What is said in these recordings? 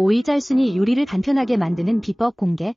오이 짤순이 요리를 간편하게 만드는 비법 공개.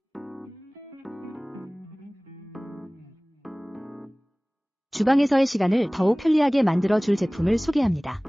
주방에서의 시간을 더욱 편리하게 만들어줄 제품을 소개합니다.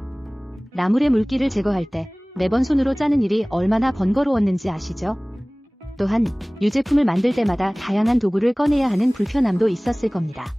나물의 물기를 제거할 때 매번 손으로 짜는 일이 얼마나 번거로웠는지 아시죠? 또한 유제품을 만들 때마다 다양한 도구를 꺼내야 하는 불편함도 있었을 겁니다.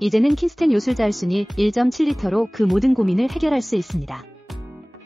이제는 킨스텐 요술 짤순이 1.7리터로 그 모든 고민을 해결할 수 있습니다.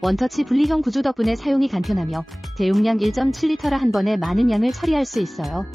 원터치 분리형 구조 덕분에 사용이 간편하며 대용량 1.7리터라 한 번에 많은 양을 처리할 수 있어요.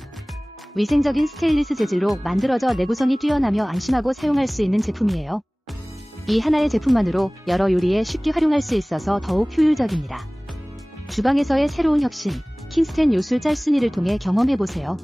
위생적인 스테인리스 재질로 만들어져 내구성이 뛰어나며 안심하고 사용할 수 있는 제품이에요. 이 하나의 제품만으로 여러 요리에 쉽게 활용할 수 있어서 더욱 효율적입니다. 주방에서의 새로운 혁신, 킹스텐 요술 짤순이를 통해 경험해보세요.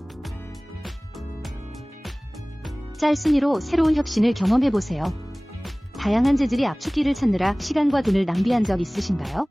짤순이로 새로운 혁신을 경험해보세요. 다양한 재질의 압축기를 찾느라 시간과 돈을 낭비한 적 있으신가요?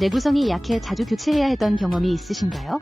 내구성이 약해 자주 교체해야 했던 경험이 있으신가요?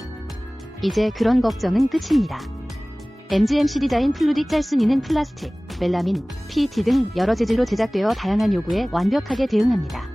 이제 그런 걱정은 끝입니다. MGMC 디자인 플루딕 짤순이는 플라스틱, 멜라민, PET 등 여러 재질로 제작되어 다양한 요구에 완벽하게 대응합니다.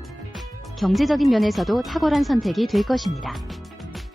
경제적인 면에서도 탁월한 선택이 될 것입니다.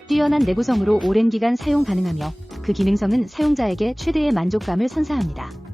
뛰어난 내구성으로 오랜 기간 사용 가능하며 그 기능성은 사용자에게 최대의 만족감을 선사합니다.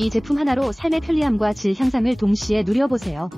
이 제품 하나로 삶의 편리함과 질 향상을 동시에 누려보세요.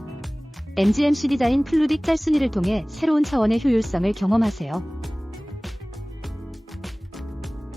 MGMC 디자인 플루딕 짤순이를 통해 새로운 차원의 효율성을 경험하세요.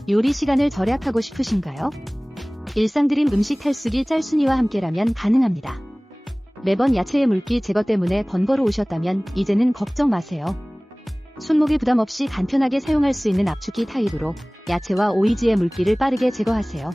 요리 시간을 절약하고 싶으신가요? 일상드림 음식 탈수기 짤순이와 함께라면 가능합니다. 매번 야채의 물기 제거 때문에 번거로우셨다면 이제는 걱정 마세요. 손목에 부담 없이 간편하게 사용할 수 있는 압축기 타입으로 야채와 오이지의 물기를 빠르게 제거하세요.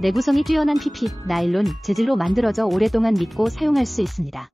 내구성이 뛰어난 PP, 나일론, 재질로 만들어져 오랫동안 믿고 사용할 수 있습니다.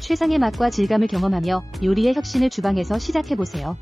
최상의 맛과 질감을 경험하며 요리의 혁신을 주방에서 시작해보세요.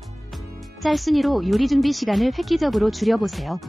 짤순이로 요리 준비 시간을 획기적으로 줄여보세요.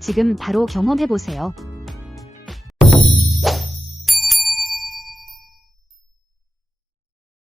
지금 바로 경험해보세요.